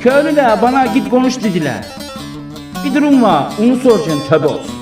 Köylüler bana git konuş dediler. Bir durum var onu soracağım tabi olsun.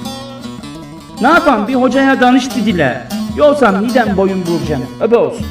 Ne yapam bir hocaya danış dediler. Yoksa neden boyun vuracaksın tabi olsun.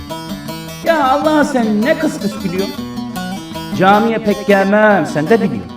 Ya Allah sen ne kıs kıs biliyorsun. Camiye pek gelmem sen de biliyorsun.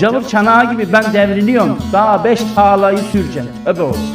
Cavır çanağı gibi ben devriliyorum. Daha beş tağlayı süreceğim. Öbe olsun.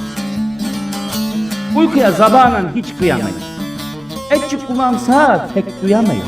Uykuya zabanan hiç kıyamayın. Etçi kulağımsa pek duyamıyor.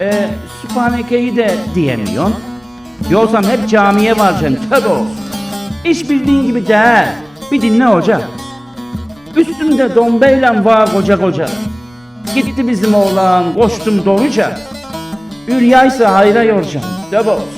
E, Sübhaneke'yi de diyemiyorsun. Yoksa hep camiye varacaksın. Tövbe olsun. İş bildiğin gibi değil. Bir dinle hoca. Üstümde dombeyle var koca koca. Gitti bizim oğlan, koştum doğruca. Üryaysa hayra yoracağım. Tövbe olsun.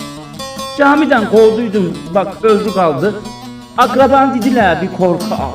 Camiden kovduydum bak öldü kaldı. Akraban dediler bir korku al.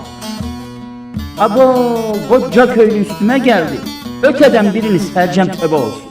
Abo koca köylü üstüme geldi. Öteden birini sercem töbe olsun.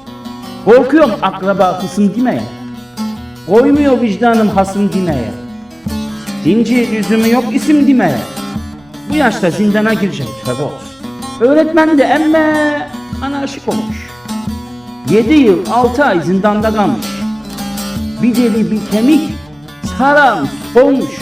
Korkuyorum akraba kısım demeye. Koymuyor vicdanım hasım demeye. Dinci yüzümü yok isim demeye. Bu yaşta zindana gireceğim töbe olsun. Öğretmen de emme anarşik olmuş. Yedi yıl altı ay zindanda kalmış. Bir deli bir kemik saran solmuş.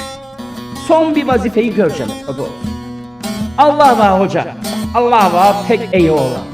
Son bir vazifeyi göreceğim tabi olsun. Allah var hoca. Allah var pek iyi olan.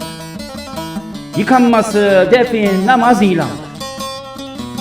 Yıkanması, defin, namaz ilan.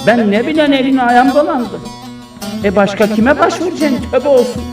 Ben ne bilen elin ayağım dolandı. E başka kime başvuracaksın tövbe olsun.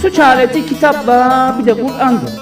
Suç aleti kitapla bir de Kur'an'dı.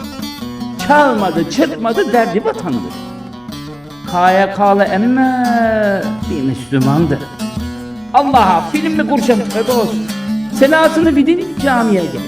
Çalmadı, çırpmadı derdi vatandı. KYK'lı emme bir Müslümandı. Allah'a film mi kuracağım tövbe olsun. Selatını vidin camiye gel.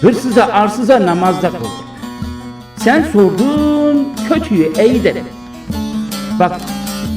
Hırsıza arsıza namazda kıldık. Sen sordun kötüyü de. Bak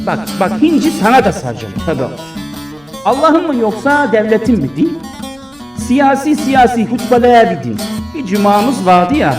bak bak hinci sana da saracağım tabi. Allah'ın mı yoksa devletin mi değil? Siyasi siyasi hutbelere bir din. Bir cumamız vardı ya.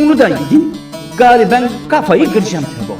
Onu da gidin. Gari ben kafayı kıracağım tabi.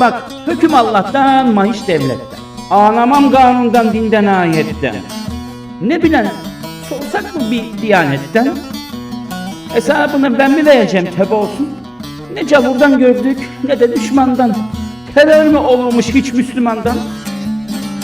Bak hüküm Allah'tan mahiş devletten. Ağlamam kanundan dinden ayetten. Ne bilen sorsak mı bir diyanetten? Hesabını ben mi vereceğim tebe olsun? Ne cavurdan gördük ne de düşmandan. Terör mü olurmuş hiç Müslümandan?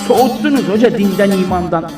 Soğuttunuz hoca dinden imandan.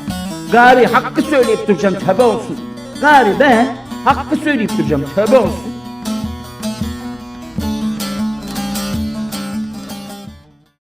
Gari hakkı söyleyip duracağım tebe olsun. Gari ben hakkı söyleyip duracağım tebe olsun.